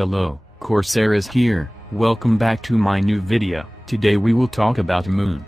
Hello, Corsair is here, welcome back to my new video, today we will talk about the Moon.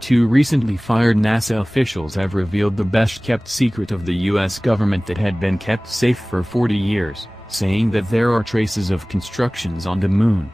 Two recently fired NASA officials have revealed the best-kept secret of the US government that had been kept safe for 40 years, saying that there are traces of constructions on the Moon.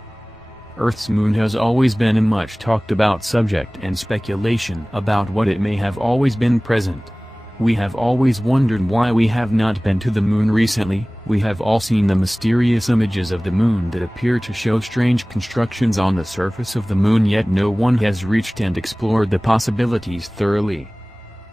Earth's moon has always been a much talked about subject and speculation about what it may have always been present. We have always wondered why we have not been to the moon recently, we have all seen the mysterious images of the moon that appear to show strange constructions on the surface of the moon yet no one has reached and explored the possibilities thoroughly.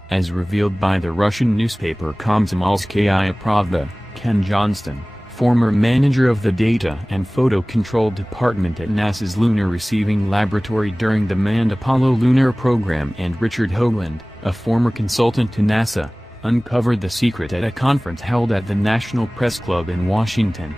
As revealed by the Russian newspaper Komsomolskaya Pravda, Ken Johnston, former manager of the Data and Photo Control Department at NASA's Lunar Receiving Laboratory during the manned Apollo lunar program and Richard Hoagland, a former consultant to NASA, uncovered the secret at a conference held at the National Press Club in Washington.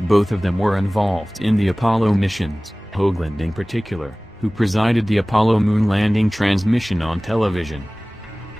Both of them were involved in the Apollo missions, Hoagland in particular, who presided the Apollo moon landing transmission on television.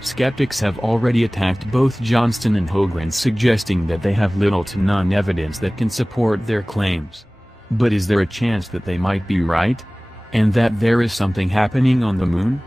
Skeptics have already attacked both Johnston and Hoagland suggesting that they have little to none evidence that can support their claims. But is there a chance that they might be right? And that there is something happening on the moon?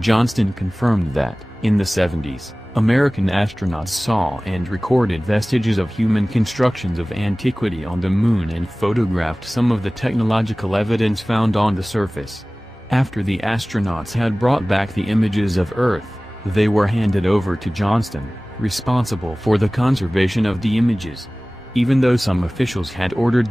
Johnston confirmed that, in the 70s, American astronauts saw and recorded vestiges of human constructions of antiquity on the moon and photographed some of the technological evidence found on the surface. After the astronauts had brought back the images of Earth, they were handed over to Johnston, responsible for the conservation of the images. Even though some officials had ordered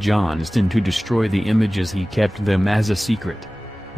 Johnston to destroy the images he kept them as a secret.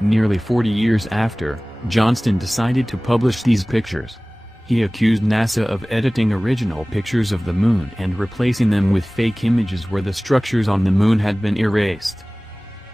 Nearly 40 years after, Johnston decided to publish these pictures. He accused NASA of editing original pictures of the moon and replacing them with fake images where the structures on the moon had been erased.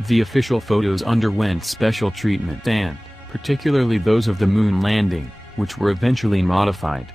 The official photos underwent special treatment and, particularly those of the moon landing, which were eventually modified.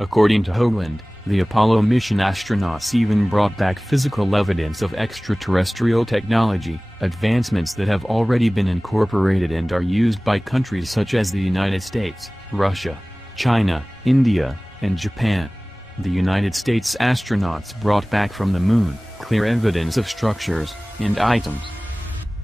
According to Hoagland, the Apollo mission astronauts even brought back physical evidence of extraterrestrial technology, advancements that have already been incorporated and are used by countries such as the United States, Russia, China, India, and Japan. The United States astronauts brought back from the moon, clear evidence of structures, and items.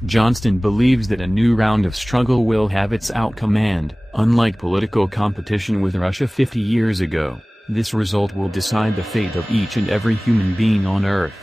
Johnston believes that a new round of struggle will have its outcome and, unlike political competition with Russia 50 years ago, this result will decide the fate of each and every human being on Earth.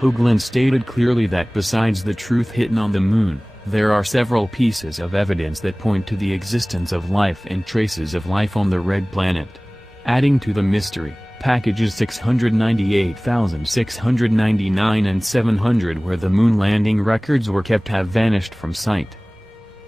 Hoagland stated clearly that besides the truth hidden on the moon, there are several pieces of evidence that point to the existence of life and traces of life on the red planet. Adding to the mystery, packages 698,699 and 700 where the moon landing records were kept have vanished from sight.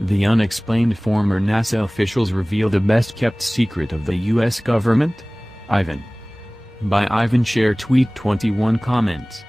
The unexplained former NASA officials reveal the best-kept secret of the U.S. government? Ivan. By Ivan Share Tweet 21 Comments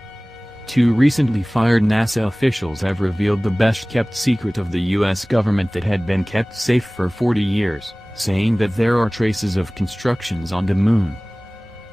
Two recently fired NASA officials have revealed the best-kept secret of the U.S. government that had been kept safe for 40 years, saying that there are traces of constructions on the moon.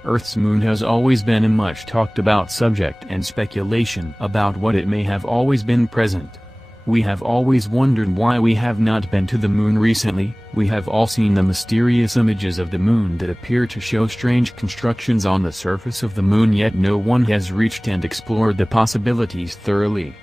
Earth's moon has always been a much talked about subject and speculation about what it may have always been present. We have always wondered why we have not been to the moon recently, we have all seen the mysterious images of the moon that appear to show strange constructions on the surface of the moon yet no one has reached and explored the possibilities thoroughly.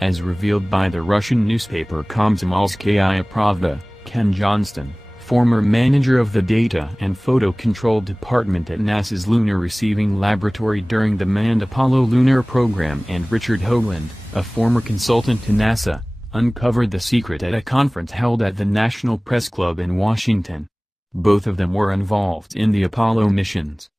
As revealed by the Russian newspaper Komsomolskaya Pravda, Ken Johnston, former manager of the Data and Photo Control Department at NASA's Lunar Receiving Laboratory during the manned Apollo lunar program and Richard Hoagland, a former consultant to NASA, uncovered the secret at a conference held at the National Press Club in Washington. Both of them were involved in the Apollo missions,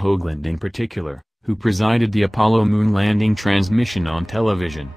Hoagland in particular, who presided the Apollo moon landing transmission on television.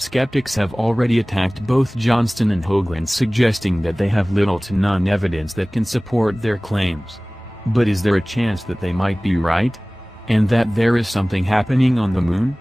Skeptics have already attacked both Johnston and Hoagland suggesting that they have little to none evidence that can support their claims. But is there a chance that they might be right? And that there is something happening on the moon?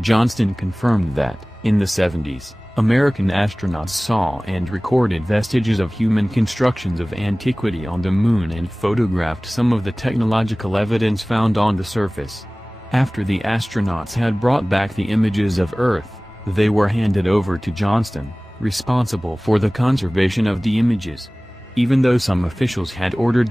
Johnston confirmed that, in the 70s, American astronauts saw and recorded vestiges of human constructions of antiquity on the moon and photographed some of the technological evidence found on the surface. After the astronauts had brought back the images of Earth, they were handed over to Johnston, responsible for the conservation of the images. Even though some officials had ordered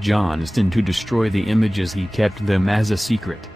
Johnston to destroy the images he kept them as a secret.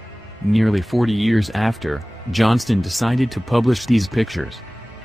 Nearly 40 years after, Johnston decided to publish these pictures.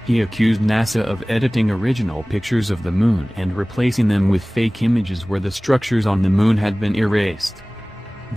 He accused NASA of editing original pictures of the moon and replacing them with fake images where the structures on the moon had been erased.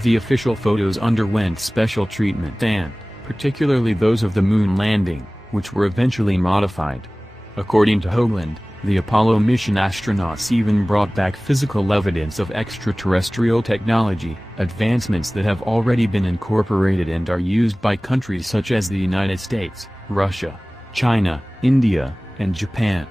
The official photos underwent special treatment and, particularly those of the moon landing, which were eventually modified. According to Hoagland, the Apollo mission astronauts even brought back physical evidence of extraterrestrial technology, advancements that have already been incorporated and are used by countries such as the United States, Russia, China, India, and Japan.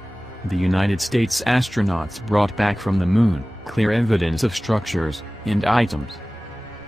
The United States astronauts brought back from the moon, clear evidence of structures, and items.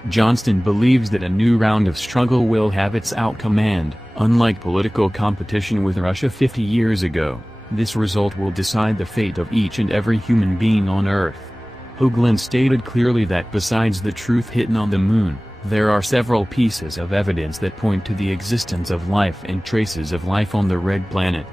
Johnston believes that a new round of struggle will have its outcome and, unlike political competition with Russia 50 years ago, this result will decide the fate of each and every human being on Earth. Hoagland stated clearly that besides the truth hidden on the moon, there are several pieces of evidence that point to the existence of life and traces of life on the red planet.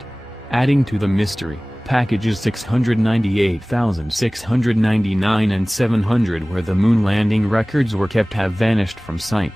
Adding to the mystery, packages 698,699 and 700 where the moon landing records were kept have vanished from sight.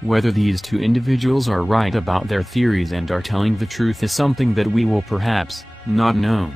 Whether these two individuals are right about their theories and are telling the truth is something that we will perhaps, not know.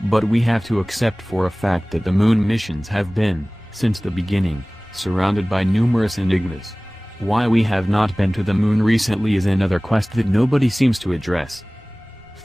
But we have to accept for a fact that the moon missions have been, since the beginning, surrounded by numerous enigmas. Why we have not been to the moon recently is another quest that nobody seems to address.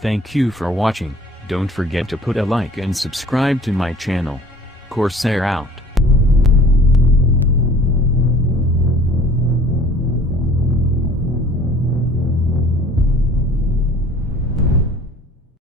Thank you for watching, don't forget to put a like and subscribe to my channel. Corsair out.